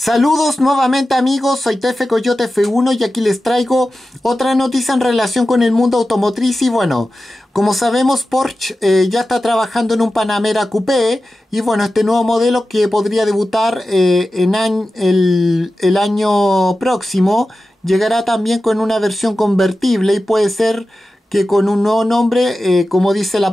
Saludos nuevamente amigos, soy Tefe Coyote F1 y aquí les traigo otra noticia en relación con el mundo automotriz. Y bueno, como sabemos Porsche eh, ya está trabajando en un Panamera Coupé. Y bueno, este nuevo modelo que podría debutar eh, en el, año próximo llegará también con una versión convertible y puede ser que con un nuevo nombre, eh, como dice la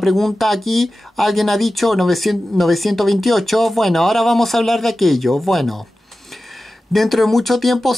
pregunta aquí, alguien ha dicho 928, bueno, ahora vamos a hablar de aquello, bueno. Dentro de mucho tiempo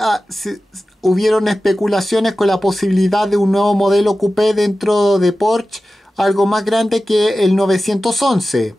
ah, se, hubieron especulaciones con la posibilidad de un nuevo modelo coupé dentro de Porsche, algo más grande que el 911.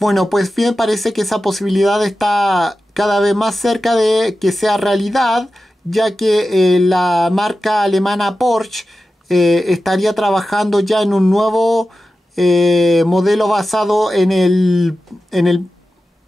Bueno, pues bien, parece que esa posibilidad está cada vez más cerca de que sea realidad, ya que eh, la marca alemana Porsche eh, estaría trabajando ya en un nuevo eh, modelo basado en el, en el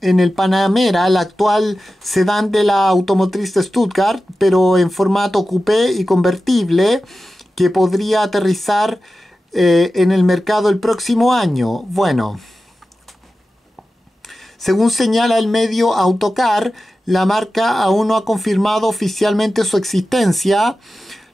en el Panamera, el actual sedán de la automotriz de Stuttgart, pero en formato coupé y convertible, que podría aterrizar eh, en el mercado el próximo año. Bueno, según señala el medio Autocar, la marca aún no ha confirmado oficialmente su existencia.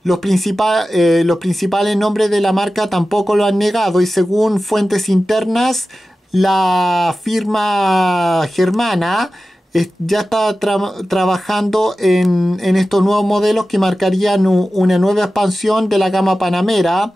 Los, eh, los principales nombres de la marca tampoco lo han negado y según fuentes internas la firma germana ya está trabajando en, estos nuevos modelos que marcarían una nueva expansión de la gama Panamera,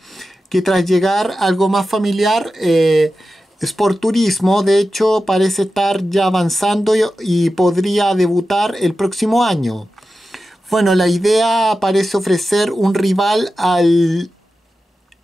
que tras llegar algo más familiar, eh, Sport Turismo, de hecho, parece estar ya avanzando y, podría debutar el próximo año. Bueno, la idea parece ofrecer un rival al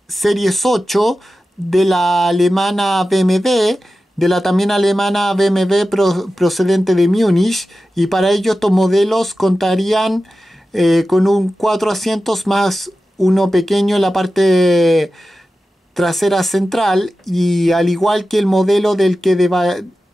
Series 8 de la alemana BMW, de la también alemana BMW procedente de Múnich, y para ello estos modelos contarían eh, con un cuatro asientos más uno pequeño en la parte trasera central y al igual que el modelo del que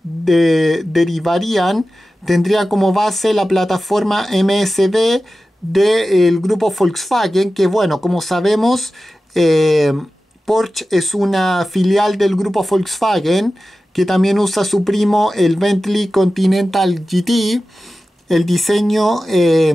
derivarían tendría como base la plataforma MSD del grupo Volkswagen que bueno como sabemos eh, Porsche es una filial del grupo Volkswagen que también usa su primo el Bentley Continental GT, el diseño eh,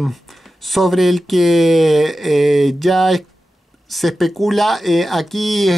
sobre el que eh, ya se especula eh, aquí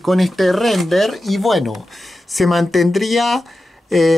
con este render. Y bueno, se mantendría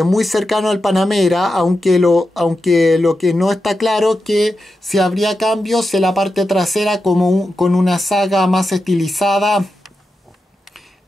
muy cercano al Panamera, aunque lo, aunque lo que no está claro que si habría cambios en la parte trasera como con una saga más estilizada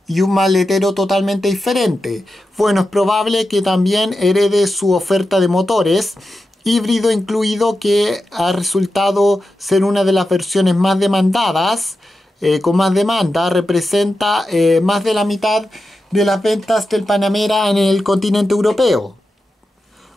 y un maletero totalmente diferente. Bueno, es probable que también herede su oferta de motores híbrido incluido que ha resultado ser una de las versiones más demandadas, eh, con más demanda, representa eh, más de la mitad de las ventas del Panamera en el continente europeo.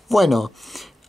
Bueno,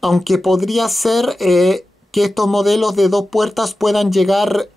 aunque podría ser eh, que estos modelos de dos puertas puedan llegar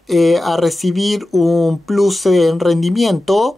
a recibir un plus en rendimiento,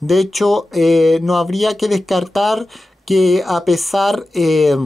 de hecho, eh, no habría que descartar que a pesar eh,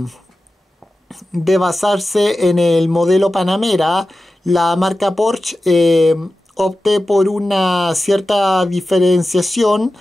de basarse en el modelo Panamera, la marca Porsche eh, opte por una cierta diferenciación,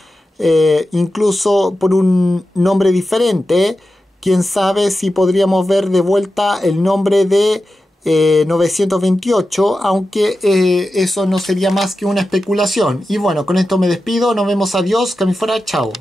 incluso por un nombre diferente. Quién sabe si podríamos ver de vuelta el nombre de 928, eh, aunque eh, eso no sería más que una especulación. Y bueno, con esto me despido, nos vemos, adiós, que me fuera, chao.